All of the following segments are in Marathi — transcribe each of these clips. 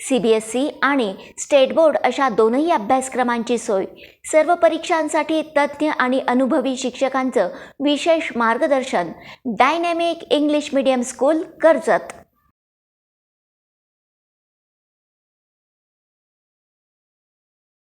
सी बी एस ई आणि स्टेट बोर्ड अशा दोनही अभ्यासक्रमांची सोय. सर्व परीक्षांसाठी तज्ज्ञ आणि अनुभवी शिक्षकांचं विशेष मार्गदर्शन. Dynamic English medium school Karjat.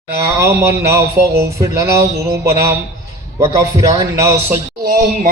آمنا فاغفر لنا ذنوبنا وكفر عنا اللهم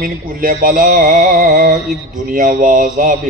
من كل بلاء الدنيا وعذاب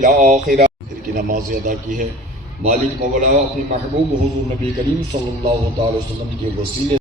مالک مولا اپنے محبوب حضور نبی کریم صلی اللہ تعالی وسلم کے وسیلے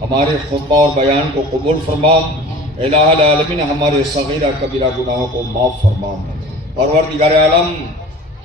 ہمارے خطبہ اور بیان کو قبول فرما، الہ العالمین ہمارے صغیرہ کبیرہ گناہوں کو معاف فرما۔ پروردگار عالم،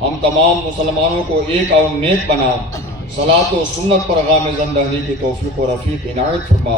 ہم تمام مسلمانوں کو ایک اور نیک بنا صلاۃ و سنت پر غامزن رہنے کی توفیق و رفیق عنایت فرما۔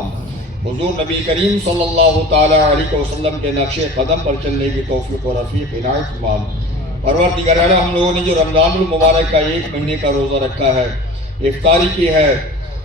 حضور نبی کریم صلی اللہ تعالی علیہ وسلم کے نقش قدم پر چلنے کی توفیق و رفیق عنایت فرما۔ پروردگار عالم ہم لوگوں نے جو رمضان المبارک کا ایک مہینے کا روزہ رکھا ہے، افطاری کی ہے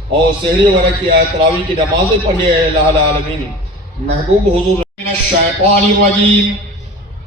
اور سحری وغیرہ کی ہے تراویح کی نمازیں پڑھی ہے، الہ العالمین۔ محبوب حضور من الشیطان الرجیم۔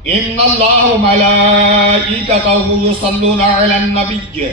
ان اللہ ملائکتہ یصلون علی النبی۔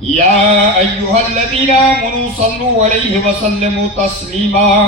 یا ایها الذین آمنوا صلوا علیہ وسلموا تسلیما۔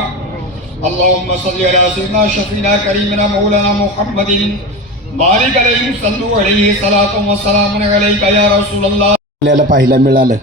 اللهم صل على سيدنا شفينا كريمنا مولانا محمد۔ आपल्याला पाहायला मिळालं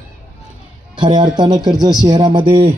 खऱ्या अर्थानं कर्ज शहरामध्ये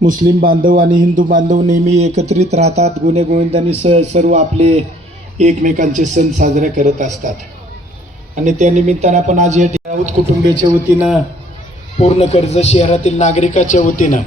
मुस्लिम बांधव आणि हिंदू बांधव नेहमी एकत्रित राहतात गुन्हेगोविंदांनी स सर्व आपले एकमेकांचे सण साजरे करत असतात आणि त्या निमित्तानं आपण आज या ठिकाणी कुटुंबियाच्या वतीनं पूर्ण कर्ज शहरातील नागरिकाच्या वतीनं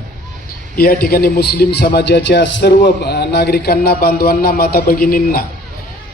या ठिकाणी मुस्लिम समाजाच्या सर्व नागरिकांना बांधवांना माता भगिनींना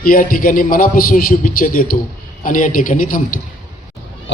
या ठिकाणी मनापासून शुभेच्छा देतो आणि या ठिकाणी थांबतो.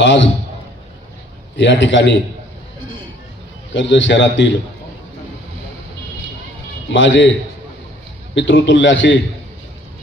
आज या ठिकाणी कर्जत शहरातील माझे पितृतुल्याशी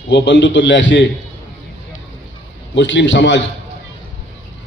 व बंधुतुल्याशी मुस्लिम समाज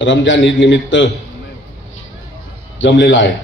रमजान ईद निमित्त जमलेला आहे.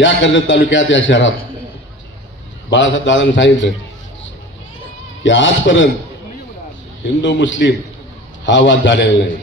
या कर्जत तालुक्यात या शहरात बाळासाहेब दादांनी सांगितलं की आजपर्यंत हिंदू मुस्लिम हा वाद झालेला नाही.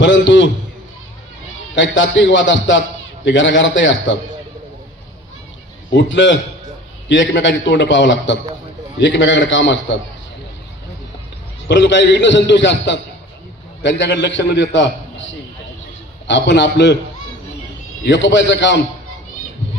परंतु काही तात्विक वाद असतात ते घराघरातही असतात. उठलं की एकमेकाची तोंड पाहावं लागतात एकमेकाकडे काम असतात. परंतु काही विघ्न संतोषी असतात त्यांच्याकडे लक्ष न देता आपण आपलं एकोपायचं काम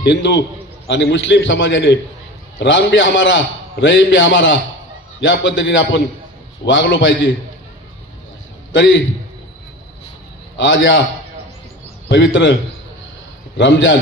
हिंदू आणि मुस्लिम समाजाने राम बी हमारा रहीम बी हमारा या पद्धतीने आपण वागलो पाहिजे. तरी आज या पवित्र रमजान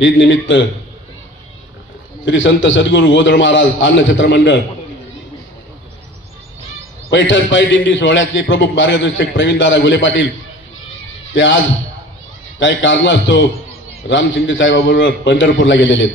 ईद निमित्त श्री संत सद्गुरू गोदर महाराज अन्नछत्र मंडळ पैठण पायी सोहळ्याचे प्रमुख मार्गदर्शक प्रवीणदादा गुले पाटील ते आज काही कारणास्तव राम शिंदे साहेबाबरोबर पंढरपूरला गेलेले आहेत.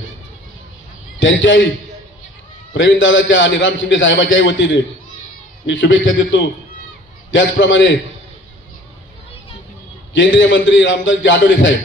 त्यांच्याही प्रवीणदादाच्या आणि राम शिंदे साहेबाच्याही वतीने मी शुभेच्छा देतो. त्याचप्रमाणे केंद्रीय मंत्री रामदासजी आठवले साहेब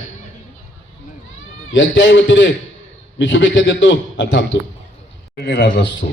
यांच्याही वतीने मी शुभेच्छा देतो आणि थांबतो. राहत असतो.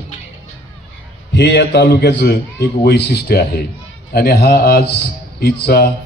हे या तालुक्याचं एक वैशिष्ट्य आहे आणि हा आज ईदचा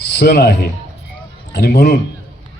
सण आहे. आणि म्हणून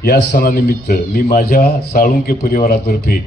या सणानिमित्त मी माझ्या साळुंके परिवारातर्फे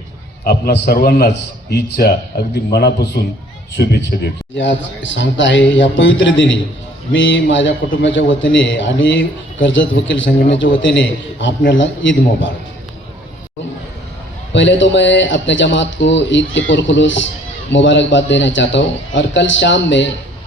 आपणा सर्वांनाच ईदच्या अगदी मनापासून शुभेच्छा देतो. या सांगत आहे या पवित्र दिनी मी माझ्या कुटुंबाच्या वतीने आणि कर्जत वकील संघटनेच्या वतीने आपल्याला ईद मुबारक. पहले तो मैं अपने जमात को ईद के पुरखलूस मुबारकबाद देना चाहता हूँ और कल शाम में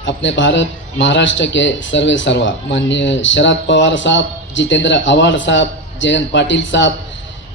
अपने भारत महाराष्ट्र के सर्वे सर्वा माननीय शरद पवार साहब जितेंद्र आवाड़ साहब जयंत पाटिल साहब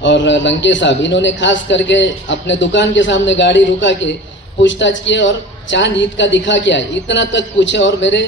और लंके साहब इन्होंने खास करके अपने दुकान के सामने गाड़ी रुका के पूछताछ किए और चांद ईद का दिखा क्या है इतना तक पूछे और मेरे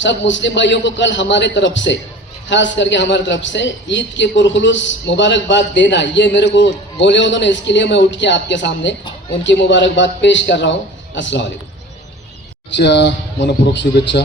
सब मुस्लिम भाइयों को कल हमारे तरफ से खास करके हमारी तरफ से ईद की पुरखलूस मुबारकबाद देना ये मेरे को बोले उन्होंने इसके लिए मैं उठ के आपके सामने उनकी मुबारकबाद पेश कर रहा हूँ अस्सलाम वालेकुम च्या मनपूर्वक शुभेच्छा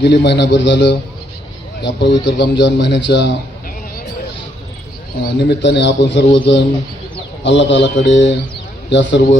गेली महिनाभर झालं या पवित्र रमजान महिन्याच्या अं, निमित्ताने आपण सर्वजण अल्ला तालाकडे या सर्व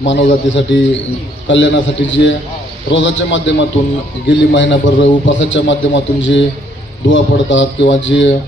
मानवजातीसाठी कल्याणासाठी जे रोजाच्या माध्यमातून गेली महिनाभर उपासाच्या माध्यमातून जे दुवा पडतात किंवा जे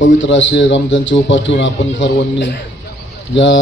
पवित्र असे रमजानचे उपास ठेवून आपण सर्वांनी या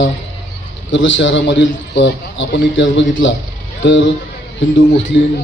कर्ज शहरामधील आपण इतिहास बघितला तर हिंदू मुस्लिम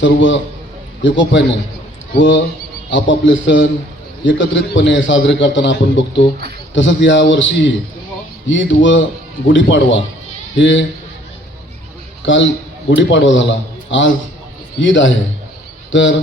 सर्व एकोप्याने व आपापले सण एकत्रितपणे साजरे करताना आपण बघतो तसंच यावर्षीही ईद व गुढीपाडवा हे काल गुढीपाडवा झाला आज ईद आहे. तर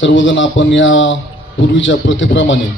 सर्वजण आपण या पूर्वीच्या प्रथेप्रमाणे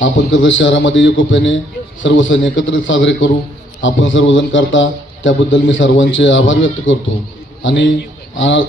आपण कसं शहरामध्ये एकोप्याने सर्व सण एकत्रित साजरे करू आपण सर्वजण करता त्याबद्दल मी सर्वांचे आभार व्यक्त करतो. आणि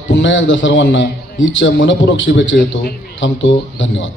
पुन्हा एकदा सर्वांना ईदच्या मनपूर्वक शुभेच्छा देतो. थांबतो. धन्यवाद.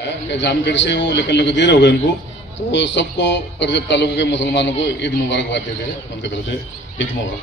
क्या से वो लेकर लोग दे रहे गए उनको तो सबको करजत तालुके के मुसलमानों को ईद मुबारकबाद देते हैं उनके तरफ से ईद मुबारक।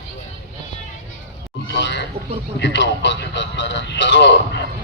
इथं उपस्थित असणाऱ्या सर्व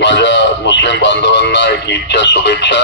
माझ्या मुस्लिम बांधवांना एक ईदच्या शुभेच्छा.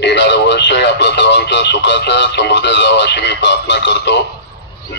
येणारं वर्ष आपल्या सर्वांचं सुखाचं समृद्ध जावं अशी मी प्रार्थना करतो.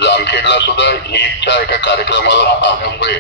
जामखेडला सुद्धा ईदच्या एका कार्यक्रमाला आल्यामुळे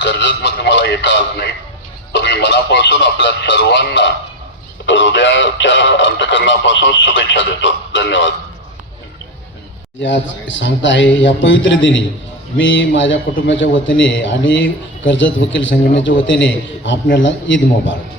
कर्जत मध्ये मला येता आलं नाही. तर मी मनापासून आपल्या सर्वांना हृदयाच्या अंतकरणापासून शुभेच्छा देतो. धन्यवाद. आज सांगत आहे या पवित्र दिनी मी माझ्या कुटुंबाच्या वतीने आणि कर्जत वकील संघटनेच्या वतीने आपल्याला ईद मुबारक.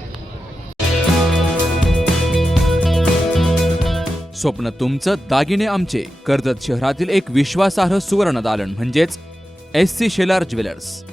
स्वप्न तुमचं दागिने आमचे. कर्जत शहरातील एक विश्वासार्ह सुवर्ण दालन म्हणजेच एस सी शेलार ज्वेलर्स.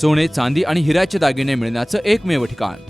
सोने चांदी आणि हिऱ्याचे दागिने मिळण्याचं एकमेव ठिकाण.